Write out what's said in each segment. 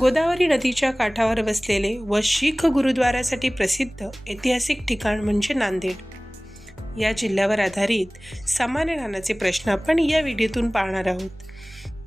गोदावरी नदीच्या काठावर बसलेले व शीख गुरुद्वारासाठी प्रसिद्ध ऐतिहासिक ठिकाण म्हणजे नांदेड. या जिल्ह्यावर आधारित सामान्य ज्ञानाचे प्रश्न आपण या व्हिडिओतून पाहणार आहोत.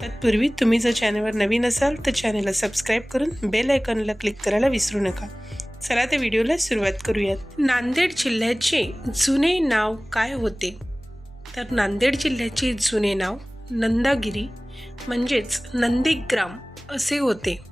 तत्पूर्वी तुम्ही जर चॅनलवर नवीन असाल तर चॅनलला सबस्क्राईब करून बेल आयकॉनला क्लिक करायला विसरू नका. चला त्या व्हिडिओला सुरुवात करूयात. नांदेड जिल्ह्याचे जुने नाव काय होते? तर नांदेड जिल्ह्याचे जुने नाव नंदागिरी म्हणजेच नंदीग्राम असे होते.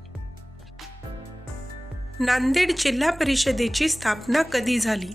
नांदेड जिल्हा परिषदेची स्थापना कधी झाली?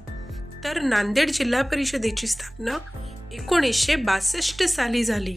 तर नांदेड जिल्हा परिषदेची स्थापना एकोणीसशे बासष्ट साली झाली.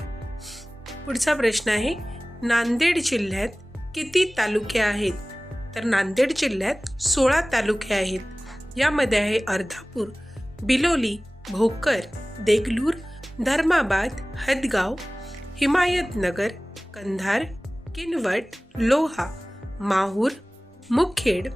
पुढचा प्रश्न आहे नांदेड जिल्ह्यात किती तालुके आहेत? तर नांदेड जिल्ह्यात सोळा तालुके आहेत. यामध्ये आहे अर्धापूर बिलोली भोकर देगलूर धर्माबाद हदगाव हिमायतनगर कंधार किनवट लोहा माहूर मुखेड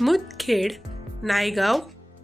मुदखेड नायगाव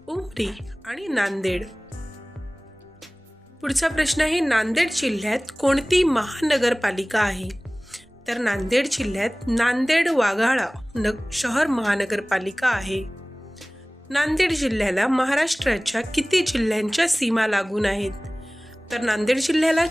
उमरी आणि नांदेड. पुढचा प्रश्न आहे नांदेड जिल्ह्यात कोणती महानगरपालिका आहे? तर नांदेड जिल्ह्यात नांदेड वाघाळा न शहर महानगरपालिका आहे. नांदेड जिल्ह्याला महाराष्ट्राच्या किती जिल्ह्यांच्या सीमा लागून आहेत? तर नांदेड जिल्ह्याला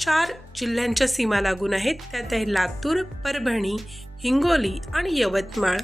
चार जिल्ह्यांच्या सीमा लागून आहेत. त्यात आहे लातूर परभणी हिंगोली आणि यवतमाळ.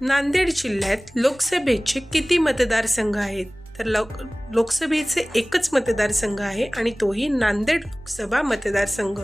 नांदेड जिल्ह्यात लोकसभेचे किती मतदारसंघ आहेत? तर लोक लोकसभेचे एकच मतदारसंघ आहे आणि तोही नांदेड लोकसभा मतदारसंघ.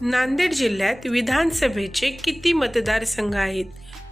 नांदेड जिल्ह्यात विधानसभेचे किती मतदारसंघ आहेत?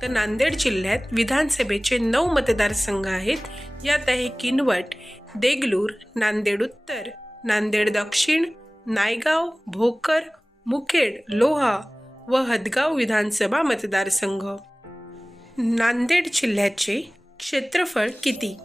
तर नांदेड जिल्ह्यात विधानसभेचे नऊ मतदारसंघ आहेत. यात आहे किनवट देगलूर नांदेड उत्तर नांदेड दक्षिण नायगाव भोकर मुखेड लोहा व हदगाव विधानसभा मतदारसंघ. नांदेड जिल्ह्याचे क्षेत्रफळ किती?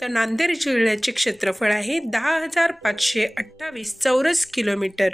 तर नांदेड जिल्ह्याचे क्षेत्रफळ आहे दहा हजार पाचशे अठ्ठावीस चौरस किलोमीटर.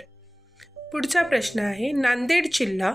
पुढचा प्रश्न आहे नांदेड जिल्हा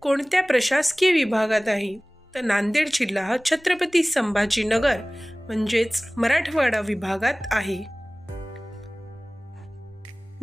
कोणत्या प्रशासकीय विभागात आहे? तर नांदेड जिल्हा हा छत्रपती संभाजीनगर म्हणजेच मराठवाडा विभागात आहे.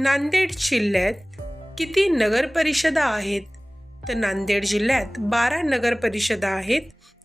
नांदेड जिल्ह्यात किती नगरपरिषदा आहेत? तर नांदेड जिल्ह्यात बारा नगर परिषदा आहेत.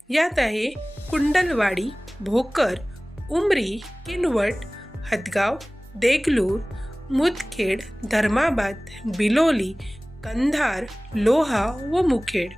यात आहे कुंडलवाडी भोकर उमरी किनवट हदगाव देगलूर मुदखेड धर्माबाद बिलोली कंधार लोहा व मुखेड.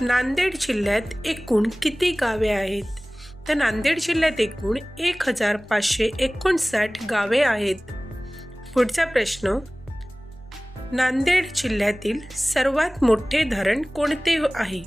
नांदेड जिल्ह्यात एकूण किती गावे आहेत? तर नांदेड जिल्ह्यात एकूण एक हजार पाचशे एकोणसाठ गावे आहेत. पुढचा प्रश्न नांदेड जिल्ह्यातील सर्वात मोठे धरण कोणते आहे?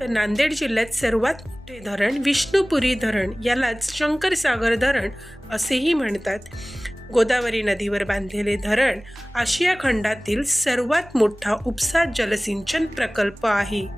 तर नांदेड जिल्ह्यात सर्वात मोठे धरण विष्णुपुरी धरण. यालाच शंकरसागर धरण असेही म्हणतात. गोदावरी नदीवर बांधलेले धरण आशिया खंडातील सर्वात मोठा उपसा जलसिंचन प्रकल्प आहे.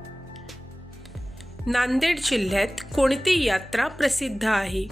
नांदेड जिल्ह्यात कोणती यात्रा प्रसिद्ध आहे?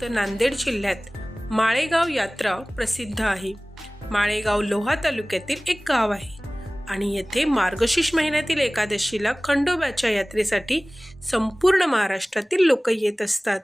तर नांदेड जिल्ह्यात माळेगाव यात्रा प्रसिद्ध आहे. माळेगाव लोहा तालुक्यातील एक गाव आहे. आणि येथे मार्गशीर्ष महिन्यातील एकादशीला खंडोबाच्या यात्रेसाठी संपूर्ण महाराष्ट्रातील लोक येत असतात.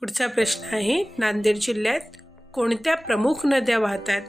पुढचा प्रश्न आहे नांदेड जिल्ह्यात कोणत्या प्रमुख नद्या वाहतात?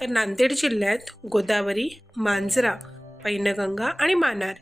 तर नांदेड जिल्ह्यात गोदावरी मांजरा पैनगंगा आणि मानार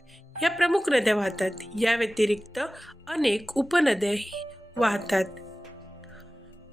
या प्रमुख नद्या वाहतात. या व्यतिरिक्त अनेक उपनद्याही वाहतात.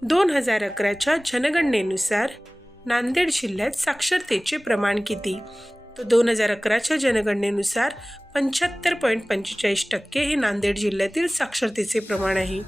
दोन हजार अकराच्या जनगणनेनुसार नांदेड जिल्ह्यात साक्षरतेचे प्रमाण किती? तर दोन हजार अकराच्या जनगणनेनुसार पंच्याहत्तर पॉईंट पंचेचाळीस टक्के हे नांदेड जिल्ह्यातील साक्षरतेचे प्रमाण आहे.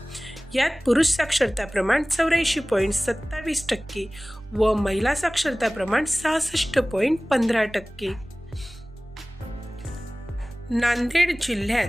यात पुरुष साक्षरता प्रमाण चौऱ्याऐंशी पॉईंट सत्तावीस टक्के व महिला साक्षरता प्रमाण सहासष्ट पॉईंट पंधरा टक्के. नांदेड जिल्ह्यात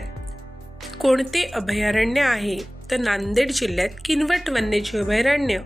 कोणते अभयारण्य आहे? तर नांदेड जिल्ह्यात किनवट वन्यजीव अभयारण्य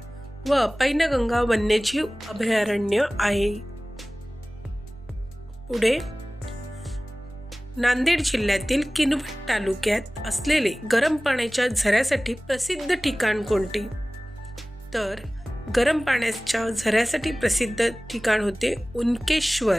व पैनगंगा वन्यजीव अभयारण्य आहे. पुढे नांदेड जिल्ह्यातील किनवट तालुक्यात असलेले गरम पाण्याच्या झऱ्यासाठी प्रसिद्ध ठिकाण कोणते? तर गरम पाण्याच्या झऱ्यासाठी प्रसिद्ध ठिकाण होते उनकेश्वर.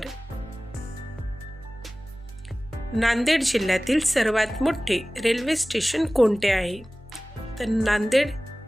नांदेड जिल्ह्यातील सर्वात मोठे रेल्वे स्टेशन कोणते आहे? तर नांदेड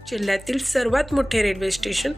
जिल्ह्यातील सर्वात मोठे railway station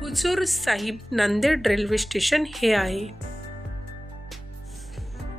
Hazur Sahib Nanded railway station हे आहे.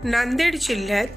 नांदेड जिल्ह्यात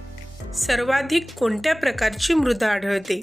सर्वाधिक कोणत्या प्रकारची मृदा आढळते?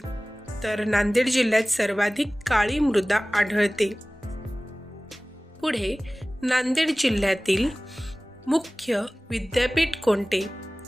तर नांदेड जिल्ह्यात सर्वाधिक काळी मृदा आढळते. पुढे नांदेड जिल्ह्यातील मुख्य विद्यापीठ कोणते?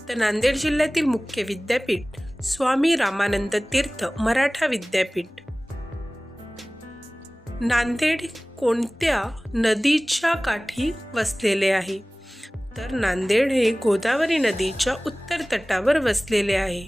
तर नांदेड जिल्ह्यातील मुख्य विद्यापीठ स्वामी रामानंद तीर्थ मराठा विद्यापीठ. नांदेड कोणत्या नदीच्या काठी वसलेले आहे? तर नांदेड हे गोदावरी नदीच्या उत्तर तटावर वसलेले आहे.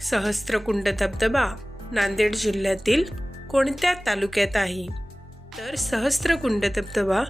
सहस्त्रकुंड धबधबा नांदेड जिल्ह्यातील कोणत्या तालुक्यात आहे? तर सहस्त्रकुंड धबधबा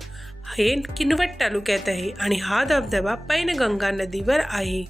हे किनवट तालुक्यात आहे आणि हा धबधबा पैनगंगा नदीवर आहे.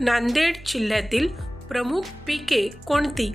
नांदेड जिल्ह्यातील प्रमुख पिके कोणती?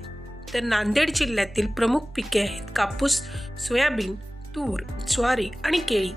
तर नांदेड जिल्ह्यातील प्रमुख पिके आहेत कापूस सोयाबीन तूर ज्वारी आणि केळी.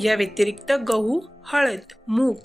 या व्यतिरिक्त गहू हळद मूग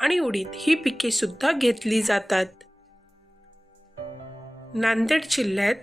आणि उडीद ही पिके सुद्धा घेतली जातात. नांदेड जिल्ह्यात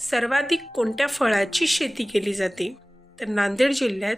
सर्वाधिक कोणत्या फळाची शेती केली जाते? तर नांदेड जिल्ह्यात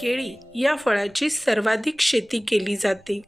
केळी या फळाची सर्वाधिक शेती केली जाते.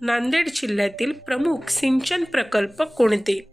नांदेड जिल्ह्यातील प्रमुख सिंचन प्रकल्प कोणते?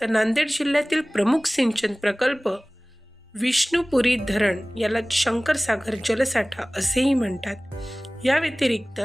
तर नांदेड जिल्ह्यातील प्रमुख सिंचन प्रकल्प विष्णुपुरी धरण याला शंकरसागर जलसाठा असेही म्हणतात. या व्यतिरिक्त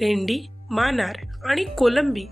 लेंडी मानार आणि कोलंबी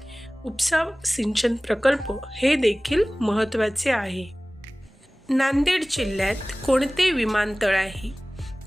उपसा सिंचन प्रकल्प हे देखील महत्त्वाचे आहे. नांदेड जिल्ह्यात कोणते विमानतळ आहे?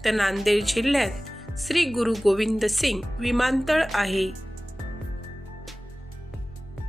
तर नांदेड जिल्ह्यात श्री गुरु गोविंद सिंग विमानतळ आहे.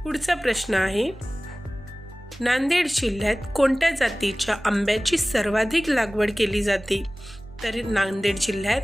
पुढचा प्रश्न आहे नांदेड जिल्ह्यात कोणत्या जातीच्या आंब्याची सर्वाधिक लागवड केली जाते? तर नांदेड जिल्ह्यात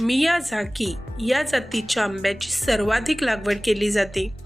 मिया झाकी या जातीच्या आंब्याची सर्वाधिक लागवड केली जाते.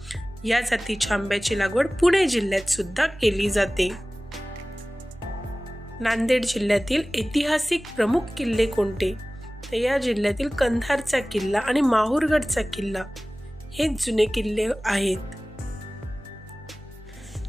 या जातीच्या आंब्याची लागवड पुणे जिल्ह्यात सुद्धा केली जाते. नांदेड जिल्ह्यातील ऐतिहासिक प्रमुख किल्ले कोणते? तर या जिल्ह्यातील कंधारचा किल्ला आणि माहूरगडचा किल्ला हे जुने किल्ले आहेत.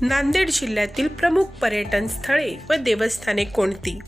नांदेड जिल्ह्यातील प्रमुख पर्यटन स्थळे व देवस्थाने कोणती?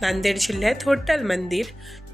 नांदेड जिल्ह्यात होटल मंदिर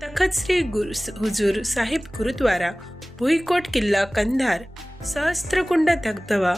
तखत श्री गुरु हुजूर साहिब गुरुद्वारा भुईकोट किल्ला कंधार सहस्त्रकुंड धबधबा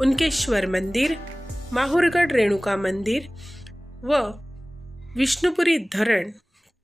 उनकेश्वर मंदिर माहूरगड रेणुका मंदिर व विष्णुपुरी धरण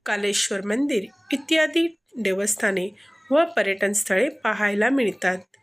कालेश्वर मंदिर इत्यादी देवस्थाने व पर्यटन स्थळे पाहायला मिळतात.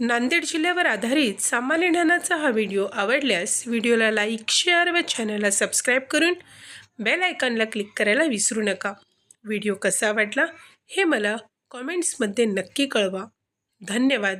नांदेड जिल्ह्यावर आधारित सामान्य ज्ञानाचा हा व्हिडिओ आवडल्यास व्हिडिओला लाईक शेअर व चॅनलला सबस्क्राईब करून बेल आयकॉनला क्लिक करायला विसरू नका. व्हिडिओ कसा वाटला हे मला कॉमेंट्समध्ये नक्की कळवा. धन्यवाद.